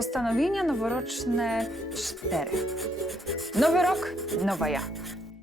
Postanowienia noworoczne 4. Nowy rok, nowa ja.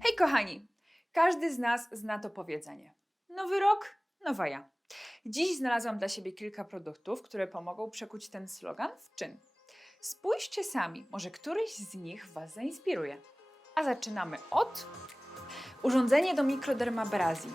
Hej kochani! Każdy z nas zna to powiedzenie. Nowy rok, nowa ja. Dziś znalazłam dla siebie kilka produktów, które pomogą przekuć ten slogan w czyn. Spójrzcie sami, może któryś z nich Was zainspiruje. A zaczynamy od urządzenie do mikrodermabrazy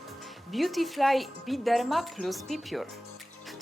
Beautyfly Biderma Plus Be Pure.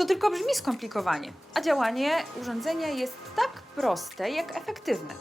To tylko brzmi skomplikowanie, a działanie urządzenia jest tak proste, jak efektywne.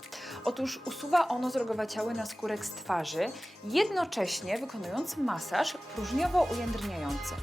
Otóż usuwa ono zrogowaciały naskórek z twarzy, jednocześnie wykonując masaż próżniowo ujędrniający.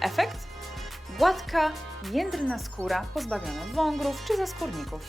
Efekt? Gładka, jędrna skóra pozbawiona wągrów czy zaskórników.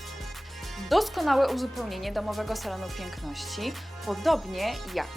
Doskonałe uzupełnienie domowego salonu piękności, podobnie jak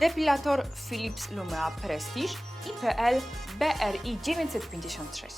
depilator Philips Lumea Prestige IPL BRI 956.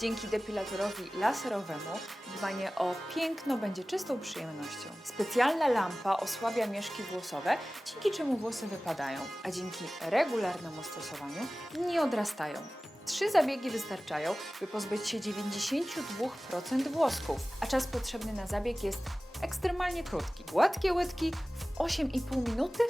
Dzięki depilatorowi laserowemu dbanie o piękno będzie czystą przyjemnością. Specjalna lampa osłabia mieszki włosowe, dzięki czemu włosy wypadają, a dzięki regularnemu stosowaniu nie odrastają. Trzy zabiegi wystarczają, by pozbyć się 92% włosków, a czas potrzebny na zabieg jest ekstremalnie krótki. Gładkie łydki w 8,5 minuty?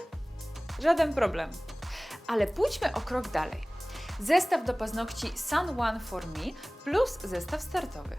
Żaden problem. Ale pójdźmy o krok dalej. Zestaw do paznokci Sun One for Me plus zestaw startowy.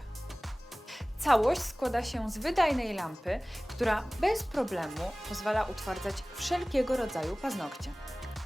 Całość składa się z wydajnej lampy, która bez problemu pozwala utwardzać wszelkiego rodzaju paznokcie.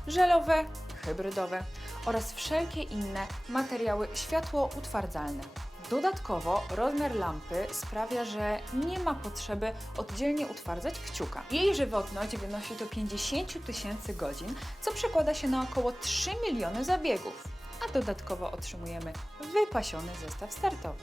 Żelowe, hybrydowe oraz wszelkie inne materiały światło-utwardzalne. Dodatkowo rozmiar lampy sprawia, że nie ma potrzeby oddzielnie utwardzać kciuka. Jej żywotność wynosi do 50 tysięcy godzin, co przekłada się na około 3 miliony zabiegów. A dodatkowo otrzymujemy wypasiony zestaw startowy.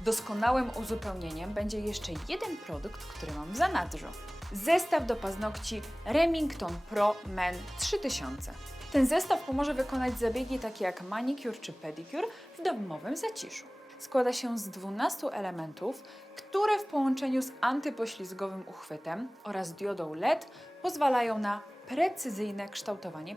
Doskonałym uzupełnieniem będzie jeszcze jeden produkt, który mam w zanadrzu. Zestaw do paznokci Remington Pro Men 3000. Ten zestaw pomoże wykonać zabiegi takie jak manicure czy pedicure w domowym zaciszu. Składa się z 12 elementów, które w połączeniu z antypoślizgowym uchwytem oraz diodą LED pozwalają na precyzyjne kształtowanie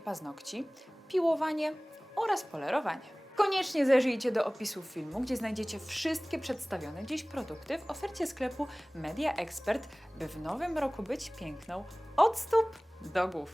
paznokci, piłowanie oraz polerowanie. Koniecznie zajrzyjcie do opisu filmu, gdzie znajdziecie wszystkie przedstawione dziś produkty w ofercie sklepu Media Expert, by w nowym roku być piękną od stóp do głów.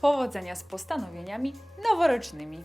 Powodzenia z postanowieniami noworocznymi.